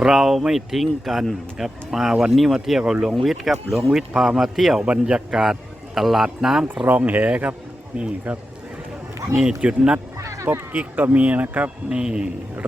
เราไม่ทิ้งกันครับมาวันนี้มาเที่ยวกับหลวงวิทย์ครับ หลวงวิทย์พามาเที่ยวบรรยากาศตลาดน้ำคลองแหครับ นี่ครับ นี่จุดนัดพบกิ๊กก็มีนะครับ นี่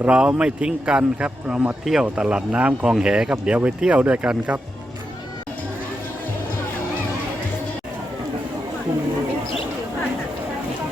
เราไม่ทิ้งกันครับ เรามาเที่ยวตลาดน้ำคลองแหครับ เดี๋ยวไปเที่ยวด้วยกันครับ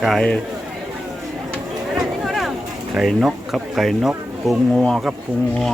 ไก่ไก่นกครับไก่นกปูงัวครับปูงัว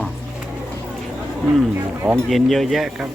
อืมของกินเยอะแยะครับ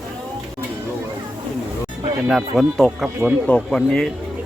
ขนาดฝนตกครับฝนตกวันนี้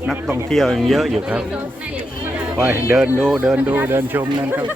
นักท่องเที่ยวยังเยอะอยู่ครับ ไปเดินดูเดินดูเดินชมกันครับ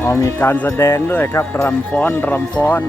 อ๋อมีการแสดงด้วยครับรำฟ้อนรำฟ้อน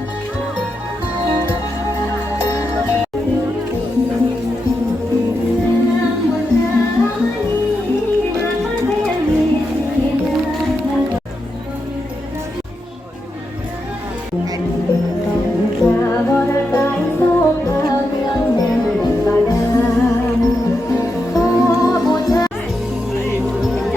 ม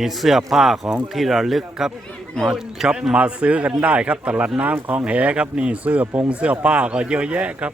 ีเสื้อผ้าของที่ระลึกครับ มาช็อปมาซื้อกันได้ครับ ตลาดน้ำคลองแหครับ นี่เสื้อพงเสื้อผ้าก็เยอะแยะครับ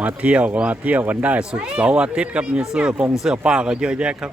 มาเที่ยวก็มาเที่ยวกันได้สุกเสาร์อาทิตย์ครับมีเสื้อพงเสื้อผ้าก็เยอะแยะครับ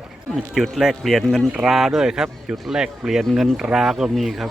จุดแลกเปลี่ยนเงินตราด้วยครับ จุดแลกเปลี่ยนเงินตราก็มีครับ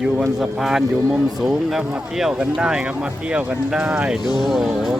อยู่บนสะพานอยู่มุมสูงครับมาเที่ยวกันได้ครับมาเที่ยวกันได้ ดู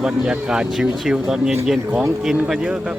บรรยากาศชิวๆตอนเย็นๆของกินก็เยอะครับ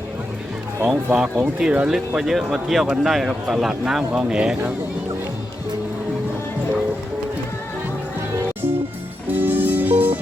ของฝากของที่ระลึกก็เยอะมาเที่ยวกันได้ครับตลาดน้ำคลองแหครับ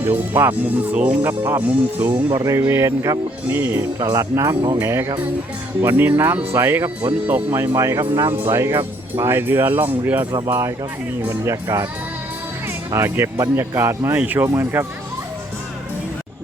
ดูภาพมุมสูงครับภาพมุมสูงบริเวณครับ นี่ตลาดน้ำคลองแหครับ วันนี้น้ำใสครับฝนตกใหม่ๆ ครับน้ำใสครับพายเรือล่องเรือสบายครับนี่บรรยากาศาเก็บบรรยากาศมาให้ชมกันครับ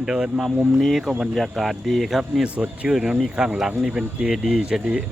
เดินมามุมนี้ก็บรรยากาศดีครับ นี่สดชื่นแล้วนี่ข้างหลังนี่เป็นเจดีย์เจดีย์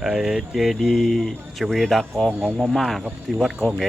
เจดีย์ชเวดากองของม่าครับที่วัดคลองแห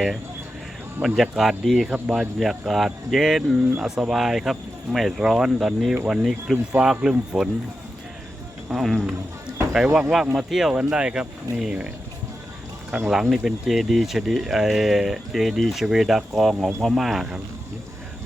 บรรยากาศดีครับบรรยากาศเย็นสบายครับ ไม่ร้อนตอนนี้วันนี้คลึ้มฟ้าคลึ้มฝนใครว่างๆมาเที่ยวกันได้ครับ นี่ข้างหลังนี่เป็นเจดีชดีเอเจดีชเวดากองของพม่าครับ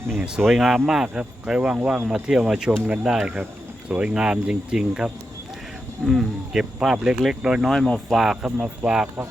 นี่สวยงามมากครับ ใครว่างๆมาเที่ยวมาชมกันได้ครับ สวยงามจริง ๆครับ อืมเก็บภาพเล็ก ๆ น้อยๆมาฝากครับมาฝากครับ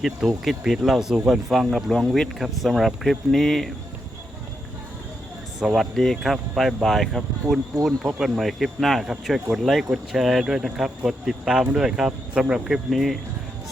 คิดถูกคิดผิดเล่าสู่กันฟังกับหลวงวิทย์ครับสำหรับคลิปนี้ สวัสดีครับบายบายครับ ปูนปูนพบกันใหม่คลิปหน้าครับ ช่วยกดไลค์กดแชร์ด้วยนะครับ กดติดตามด้วยครับสำหรับคลิปนี้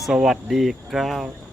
สวัสดีครับ